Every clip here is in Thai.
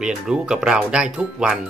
เรียนรู้กับเราได้ทุกวัน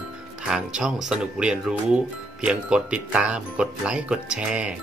ทางช่องสนุกเรียนรู้ เพียงกดติดตาม กดไลค์ กดแชร์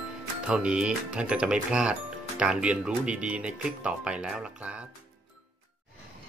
เท่านี้ท่านก็จะไม่พลาดการเรียนรู้ดีๆ ในคลิปต่อไปแล้วล่ะครับ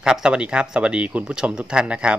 ครับสวัสดีครับ สวัสดีคุณผู้ชมทุกท่านนะครับ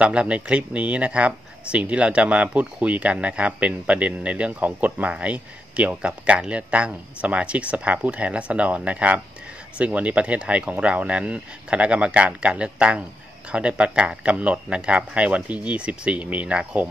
สำหรับในคลิปนี้นะครับ สิ่งที่เราจะมาพูดคุยกันนะครับ เป็นประเด็นในเรื่องของกฎหมาย เกี่ยวกับการเลือกตั้ง สมาชิกสภาผู้แทนราษฎรนะครับ ซึ่งวันนี้ประเทศไทยของเรานั้น คณะกรรมการการเลือกตั้ง เขาได้ประกาศกำหนดนะครับ ให้วันที่ 24 มีนาคม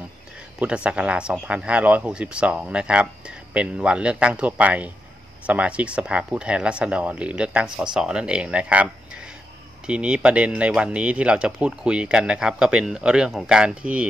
พุทธศักราช 2562 นะครับ เป็นวันเลือกตั้งทั่วไป สมาชิกสภาผู้แทนราษฎร หรือเลือกตั้งสสนั่นเองนะครับ ทีนี้ประเด็นในวันนี้ที่เราจะพูดคุยกันนะครับ ก็เป็นเรื่องของการที่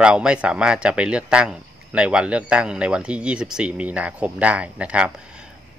เราไม่สามารถจะไปเลือกตั้งในวันเลือกตั้งในวันที่ 24 มีนาคมได้นะครับ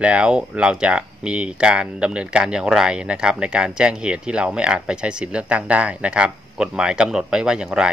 แล้วเราจะมีการดำเนินการอย่างไรนะครับ ในการแจ้งเหตุที่เราไม่อาจไปใช้สิทธิ์เลือกตั้งได้นะครับ กฎหมายกำหนดไว้ว่าอย่างไร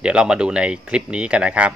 เดี๋ยวเรามาดูในคลิปนี้กันนะครับ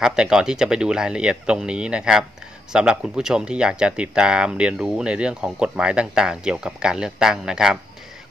ครับแต่ก่อนที่จะไปดูรายละเอียดตรงนี้นะครับสำหรับคุณผู้ชมที่อยากจะติดตามเรียนรู้ในเรื่องของกฎหมายต่างๆ เกี่ยวกับการเลือกตั้งนะครับ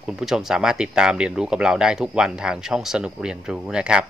คุณผู้ชมสามารถติดตามเรียนรู้กับเราได้ทุกวันทางช่องสนุกเรียนรู้นะครับ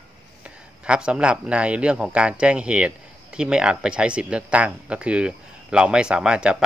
ครับสำหรับในเรื่องของการแจ้งเหตุที่ไม่อาจไปใช้สิทธิ์เลือกตั้งก็คือเราไม่สามารถจะไป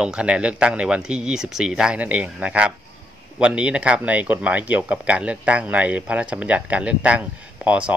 ลงคะแนนเลือกตั้งในวันที่ 24 ได้นั่นเองนะครับ วันนี้นะครับในกฎหมายเกี่ยวกับการเลือกตั้งในพระราชบัญญัติการเลือกตั้ง พศ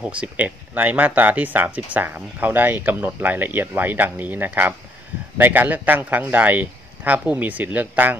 2561 ในมาตราที่ 33 เขาได้กำหนดรายละเอียดไว้ดังนี้นะครับ ในการเลือกตั้งครั้งใด ถ้าผู้มีสิทธิ์เลือกตั้ง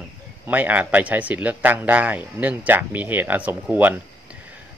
ไม่อาจไปใช้สิทธิ์เลือกตั้งได้ เนื่องจากมีเหตุอันสมควร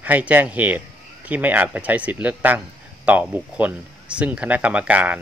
ให้แจ้งเหตุที่ไม่อาจไปใช้สิทธิ์เลือกตั้ง ต่อบุคคล ซึ่งคณะกรรมการ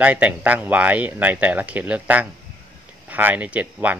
ได้แต่งตั้งไว้ในแต่ละเขตเลือกตั้ง ภายใน 7 วัน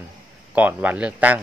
ก่อนวันเลือกตั้ง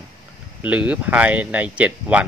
หรือภายใน 7 วัน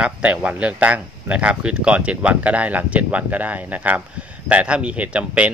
นับแต่วันเลือกตั้งนะครับ คือก่อน 7 วันก็ได้หลัง 7 วันก็ได้นะครับ แต่ถ้ามีเหตุจำเป็น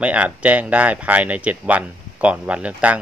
ไม่อาจแจ้งได้ภายใน 7 วันก่อนวันเลือกตั้ง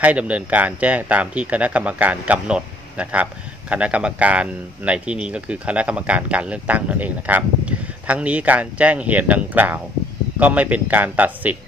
ให้ดำเนินการแจ้งตามที่คณะกรรมการกำหนดนะครับ คณะกรรมการในที่นี้ก็คือคณะกรรมการการเลือกตั้งนั่นเองนะครับ ทั้งนี้การแจ้งเหตุดังกล่าว ก็ไม่เป็นการตัดสิทธิ์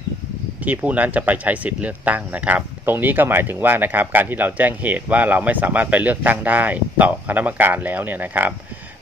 ที่ผู้นั้นจะไปใช้สิทธิ์เลือกตั้งนะครับ ตรงนี้ก็หมายถึงว่านะครับการที่เราแจ้งเหตุว่าเราไม่สามารถไปเลือกตั้งได้ต่อคณะกรรมการแล้วเนี่ยนะครับ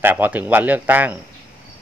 แต่พอถึงวันเลือกตั้ง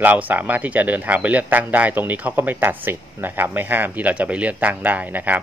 เราสามารถที่จะเดินทางไปเลือกตั้งได้ ตรงนี้เขาก็ไม่ตัดสิทธิ์นะครับ ไม่ห้ามที่เราจะไปเลือกตั้งได้นะครับ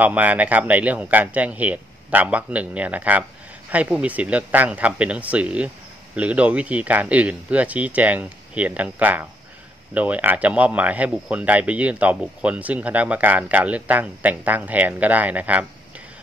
ต่อมานะครับในเรื่องของการแจ้งเหตุตามวรรคหนึ่งเนี่ยนะครับ ให้ผู้มีสิทธิ์เลือกตั้งทำเป็นหนังสือ หรือโดยวิธีการอื่น เพื่อชี้แจงเหตุดังกล่าว โดยอาจจะมอบหมายให้บุคคลใดไปยื่นต่อบุคคล ซึ่งคณะกรรมการการเลือกตั้งแต่งตั้งแทนก็ได้นะครับ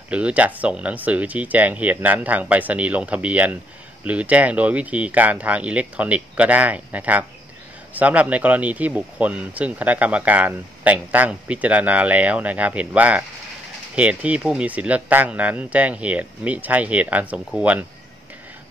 หรือจัดส่งหนังสือชี้แจงเหตุนั้นทางไปรษณีย์ลงทะเบียน หรือแจ้งโดยวิธีการทางอิเล็กทรอนิกส์ก็ได้นะครับสำหรับในกรณีที่บุคคล ซึ่งคณะกรรมการแต่งตั้งพิจารณาแล้วนะครับ เห็นว่าเหตุที่ผู้มีสิทธิเลือกตั้งนั้น แจ้งเหตุมิใช่เหตุอันสมควร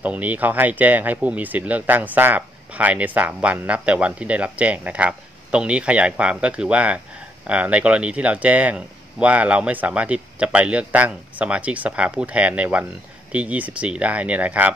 ตรงนี้เขาให้แจ้งให้ผู้มีสิทธิเลือกตั้งทราบ ภายใน 3 วันนับแต่วันที่ได้รับแจ้งนะครับ ตรงนี้ขยายความก็คือว่าในกรณีที่เราแจ้งว่าเราไม่สามารถที่จะไปเลือกตั้งสมาชิกสภาผู้แทนในวันที่ 24 ได้เนี่ยนะครับ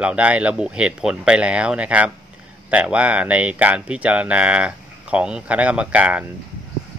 เราได้ระบุเหตุผลไปแล้วนะครับ แต่ว่าในการพิจารณาของคณะกรรมการ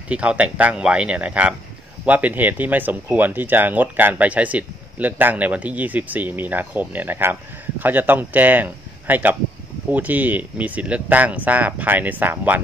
ที่เขาแต่งตั้งไว้เนี่ยนะครับ ว่าเป็นเหตุที่ไม่สมควรที่จะงดการไปใช้สิทธิ์เลือกตั้งในวันที่ 24 มีนาคมเนี่ยนะครับ เขาจะต้องแจ้งให้กับ ผู้ที่มีสิทธิ์เลือกตั้งทราบภายใน 3 วัน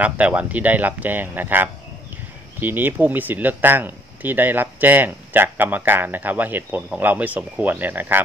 นับแต่วันที่ได้รับแจ้งนะครับ ทีนี้ผู้มีสิทธิ์เลือกตั้งที่ได้รับแจ้งจากกรรมการนะครับ ว่าเหตุผลของเราไม่สมควรเนี่ยนะครับ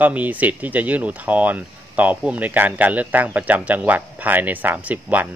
ก็มีสิทธิ์ที่จะยื่นอุทธรณ์ต่อผู้อำนวยการการเลือกตั้งประจำจังหวัดภายใน 30 วัน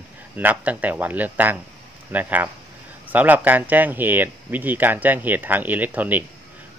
นับตั้งแต่วันเลือกตั้งนะครับสำหรับการแจ้งเหตุ วิธีการแจ้งเหตุทางอิเล็กทรอนิกส์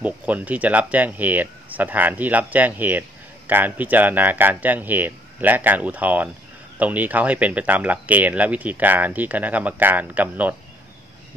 บุคคลที่จะรับแจ้งเหตุ สถานที่รับแจ้งเหตุ การพิจารณาการแจ้งเหตุ และการอุทธรณ์ตรงนี้เขาให้เป็นไปตามหลักเกณฑ์และวิธีการที่คณะกรรมการกำหนด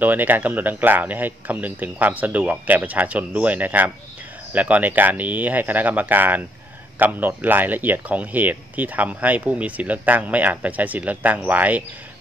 โดยในการกำหนดดังกล่าวนี้ให้คำนึงถึงความสะดวกแก่ประชาชนด้วยนะครับ และก็ในการนี้ให้คณะกรรมการกำหนดรายละเอียดของเหตุที่ทำให้ผู้มีสิทธิเลือกตั้ง ไม่อาจไปใช้สิทธิเลือกตั้งไว้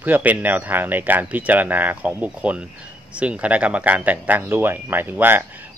เพื่อเป็นแนวทางในการพิจารณาของบุคคล ซึ่งคณะกรรมการแต่งตั้งด้วย หมายถึงว่า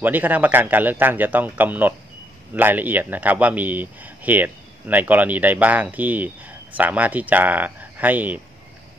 วันนี้คณะกรรมการการเลือกตั้งจะต้องกำหนดรายละเอียดนะครับว่ามีเหตุ ในกรณีใดบ้างที่สามารถที่จะให้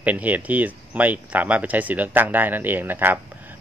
เป็นเหตุที่ไม่สามารถไปใช้สิทธิเลือกตั้งได้นั่นเองนะครับ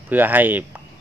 เพื่อให้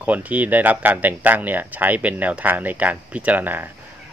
คนที่ได้รับการแต่งตั้งเนี่ยใช้เป็นแนวทางในการพิจารณา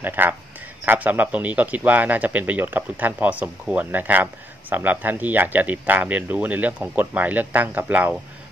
นะครับครับสำหรับตรงนี้ก็คิดว่าน่าจะเป็นประโยชน์กับทุกท่านพอสมควรนะครับสำหรับท่านที่อยากจะติดตามเรียนรู้ในเรื่องของกฎหมายเลือกตั้งกับเรา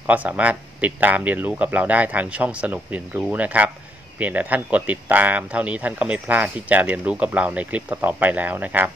ก็สามารถติดตามเรียนรู้กับเราได้ทางช่องสนุกเรียนรู้นะครับ เพียงแต่ท่านกดติดตาม เท่านี้ท่านก็ไม่พลาดที่จะเรียนรู้กับเราในคลิปต่อๆไปแล้วนะครับ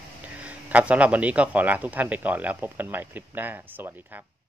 ครับสำหรับวันนี้ก็ขอลาทุกท่านไปก่อนแล้วพบกันใหม่คลิปหน้า สวัสดีครับ